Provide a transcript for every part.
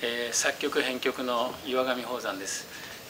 えー、作曲編曲の岩上宝山です、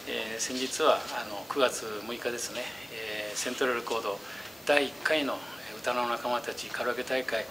えー、先日はあの9月6日ですね、えー、セントラルコード第1回の歌の仲間たちカラオケ大会、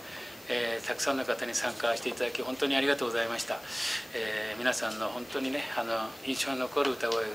えー、たくさんの方に参加していただき本当にありがとうございました、えー、皆さんの本当にねあの印象に残る歌声、え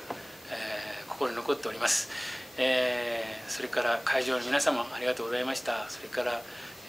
ー、心に残っております、えー、それから会場の皆様ありがとうございました。それから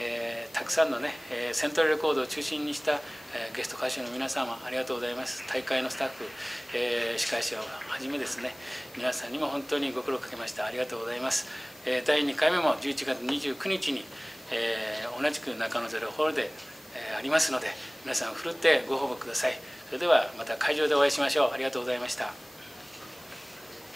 えー、たくさんのね、えー、セントラルレコードを中心にした、えー、ゲスト歌手の皆様ありがとうございます。大会のスタッフ、え、司会者をはじめですね。皆さんにも本当にご苦労かけました。ありがとうございます、え、第2回目も11月29日に、え、同じく中野ゼロホールで、え、ありますので皆さんふるってご応募ください。それではまた会場でお会いしましょう。ありがとうございました。